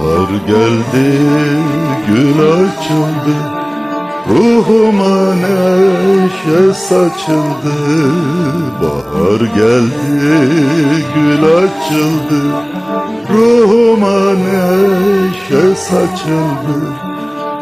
Bahar geldi, gül açıldı. Ruhuma neşe saçıldı. Bahar geldi, gül açıldı. Ruhuma neşe saçıldı.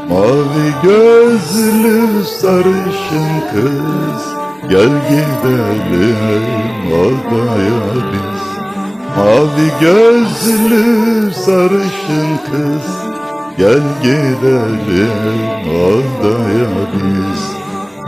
Mavi gözlü sarışın kız Gel gidelim adaya biz Mavi gözlü sarışın kız Gel gidelim adaya biz.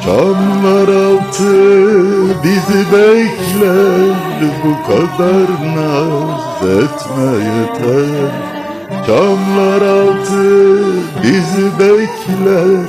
Çamlar altı bizi bekler Bu kadar naz etme yeter. Çamlar altı bizi bekler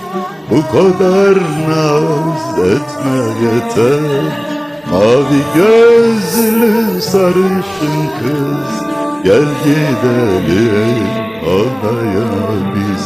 Bu kadar naz etme yeter Mavi gözlü sarışın kız Gel gidelim adaya biz.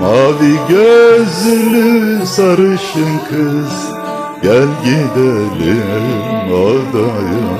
Mavi gözlü sarışın kız Gel gidelim adaya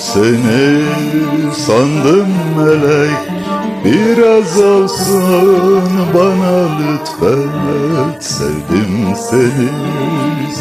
seni sandım melek. Biraz olsun bana lütfet. Sevdim seni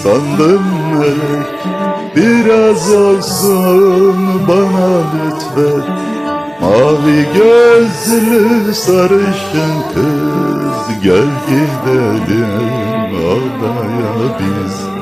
sandım melek. Biraz olsun bana lütfet. Mavi gözlü sarışın kız Gel gidelim adaya biz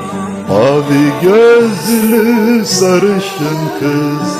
Mavi gözlü sarışın kız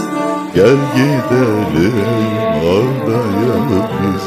Gel gidelim adaya biz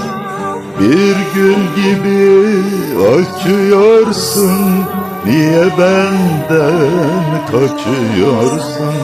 Bir gül gibi açıyorsun Niye benden kaçıyorsun?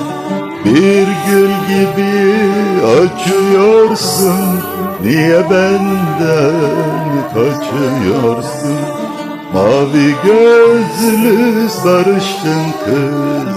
Bir gül gibi açıyorsun Niye benden kaçıyorsun Mavi gözlü sarışın kız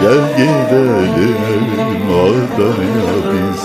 Gel gidelim Adana'ya biz.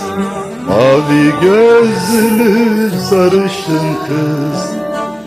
Mavi gözlü sarışın kız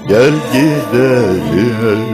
Gel gidelim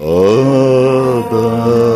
Adana'ya